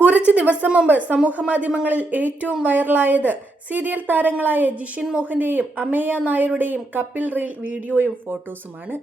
കുറച്ച് ദിവസം മുമ്പ് സമൂഹമാധ്യമങ്ങളിൽ ഏറ്റവും വൈറലായത് സീരിയൽ താരങ്ങളായ ജിഷിൻ മോഹന്റെയും അമേയ നായരുടെയും കപ്പിൽ റീൽ വീഡിയോയും ഫോട്ടോസുമാണ്.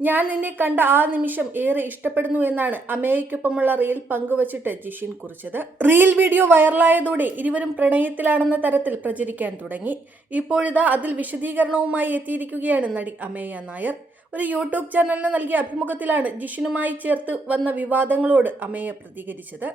ഞാൻ നിന്നെ കണ്ട ആ നിമിഷം ഏറെ ഇഷ്ടപ്പെടുന്നു എന്നാണ് അമേയയ്ക്കൊപ്പമുള്ള റീൽ പങ്കുവച്ചിട്ട് ജിഷിൻ കുറിച്ചത്. റീൽ വീഡിയോ വൈറലായതോടെ ഇരുവരും പ്രണയത്തിലാണെന്ന തരത്തിൽ പ്രചരിക്കാൻ തുടങ്ങി. ഇപ്പോഴിതാ അതിൽ വിശദീകരണവുമായി എത്തിയിരിക്കുകയാണ് നടി അമേയ നായർ. ഒരു യൂട്യൂബ് ചാനലിന് നൽകിയ അഭിമുഖത്തിലാണ് ജിഷിനുമായി ചേർത്ത് വന്ന വിവാദങ്ങളോട് അമേയ പ്രതികരിച്ചത്.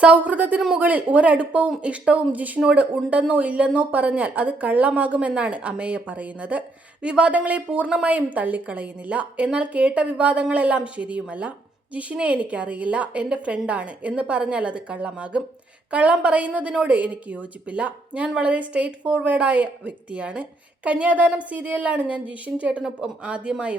സൗഹൃദത്തിനു മുകളിൽ ഒരടുപ്പവും ഇഷ്ടവും ജിഷിനോട് ഉണ്ടെന്നോ ഇല്ലെന്നോ പറഞ്ഞാൽ അത് കള്ളമാകുമെന്നാണ് അമേയ പറയുന്നത്. വിവാദങ്ങളെ പൂർണമായും തള്ളിക്കളയുന്നില്ല. എന്നാൽ കേട്ട വിവാദങ്ങളെല്ലാം ശരിയുമല്ല. ജിഷിനെ എനിക്കറിയില്ല എന്റെ ഫ്രണ്ടാണ് എന്ന് പറഞ്ഞാൽ അത് കള്ളമാകും. കള്ളം പറയുന്നതിനോട് എനിക്ക് യോജിപ്പില്ല. ഞാൻ വളരെ സ്ട്രെയിറ്റ് ഫോർവേഡായ വ്യക്തിയാണ്. കന്യാദാനം സീരിയലിലാണ് ഞാൻ ജിഷിൻ ചേട്ടനൊപ്പം ആദ്യമായി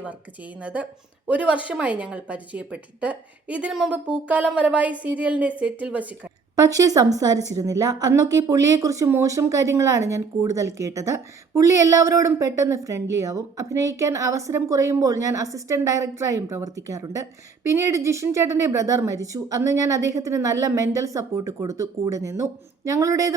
വർക്ക് ചെയ്യുന്നത്. ഒരു വർഷമായി ഞങ്ങൾ പരിചയപ്പെട്ടിട്ട്. ഇതിനു മുമ്പ് പൂക്കാലം വരവായി സീരിയലിന്റെ സെറ്റിൽ വച്ച് പക്ഷേ സംസാരിച്ചിരുന്നില്ല. അന്നൊക്കെ പുള്ളിയെക്കുറിച്ച് മോശം കാര്യങ്ങളാണ് ഞാൻ കൂടുതൽ കേട്ടത്. പുള്ളി എല്ലാവരോടും പെട്ടെന്ന് ഫ്രണ്ട്ലി ആവും. അഭിനയിക്കാൻ അവസരം കുറയുമ്പോൾ ഞാൻ അസിസ്റ്റന്റ് ഡയറക്ടറായും പ്രവർത്തിക്കാറുണ്ട്. പിന്നീട് ജിഷൻ ചേട്ടന്റെ ബ്രദർ മരിച്ചു. അന്ന് ഞാൻ അദ്ദേഹത്തിന് നല്ല മെന്റൽ സപ്പോർട്ട് കൊടുത്തു കൂടെ നിന്നു. ഞങ്ങളുടേത്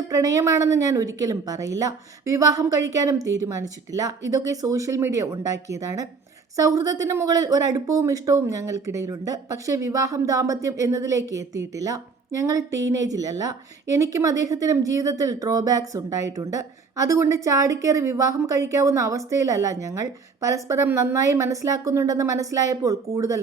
പ്രണയമാണെന്ന് ഞാൻ ഒരിക്കലും പറയില്ല. വിവാഹം കഴിക്കാനും തീരുമാനിച്ചിട്ടില്ല. ഇതൊക്കെ സോഷ്യൽ മീഡിയ ഉണ്ടാക്കിയതാണ്. സൗഹൃദത്തിന് മുകളിൽ ഒരടുപ്പവും ഇഷ്ടവും ഞങ്ങൾക്കിടയിലുണ്ട്. പക്ഷേ വിവാഹം ദാമ്പത്യം എന്നതിലേക്ക് എത്തിയിട്ടില്ല. ഞങ്ങൾ ടീനേജിലല്ല എനിക്കും അദ്ദേഹത്തിനും ജീവിതത്തിൽ ഡ്രോബാക്സ് ഉണ്ടായിട്ടുണ്ട്. അതുകൊണ്ട് ചാടിക്കേറി വിവാഹം കഴിക്കാവുന്ന അവസ്ഥയിലല്ല ഞങ്ങൾ. പരസ്പരം നന്നായി മനസ്സിലാക്കുന്നുണ്ടെന്ന് മനസ്സിലായപ്പോൾ കൂടുതൽ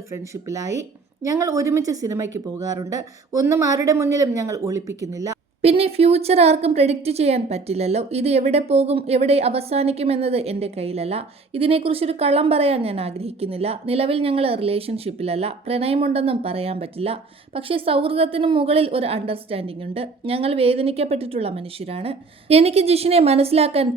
ഫ്രണ്ട്ഷിപ്പിലായി ഞങ്ങൾ ഒരുമിച്ച് സിനിമയ്ക്ക് പോകാറുണ്ട്. ഒന്നും ആരുടെ മുന്നിലും ഞങ്ങൾ ഒളിപ്പിക്കുന്നില്ല. പിന്നെ ഫ്യൂച്ചർ ആർക്കും പ്രഡിക്റ്റ് ചെയ്യാൻ പറ്റില്ലല്ലോ. ഇത് എവിടെ പോകും എവിടെ അവസാനിക്കും എന്നത് എന്റെ കയ്യിലല്ല. ഇതിനെക്കുറിച്ചൊരു കള്ളം പറയാൻ ഞാൻ ആഗ്രഹിക്കുന്നില്ല. നിലവിൽ ഞങ്ങൾ റിലേഷൻഷിപ്പിലല്ല പ്രണയമുണ്ടെന്നും പറയാൻ പറ്റില്ല. പക്ഷേ സൗഹൃദത്തിന് മുകളിൽ ഒരു അണ്ടർസ്റ്റാൻഡിംഗ് ഉണ്ട്. ഞങ്ങൾ വേദനിക്കപ്പെട്ടിട്ടുള്ള മനുഷ്യരാണ്. എനിക്ക് ജിഷിനെ മനസ്സിലാക്കാൻ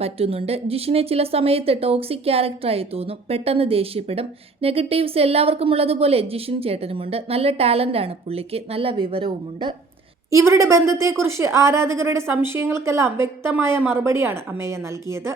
പറ്റുന്നുണ്ട്. ജിഷിനെ ചില സമയത്ത് ടോക്സിക് ക്യാരക്ടറായി തോന്നും. പെട്ടെന്ന് ദേഷ്യപ്പെടും. നെഗറ്റീവ്സ് എല്ലാവർക്കും ഉള്ളതുപോലെ ജിഷിൻ ചേട്ടനുമുണ്ട്. നല്ല ടാലന്റാണ് പുള്ളിക്ക്. നല്ല വിവരവുമുണ്ട്. ഇവരുടെ ബന്ധത്തെക്കുറിച്ച് ആരാധകരുടെ സംശയങ്ങൾക്കെല്ലാം വ്യക്തമായ മറുപടിയാണ് അമ്മയെ നൽകിയത്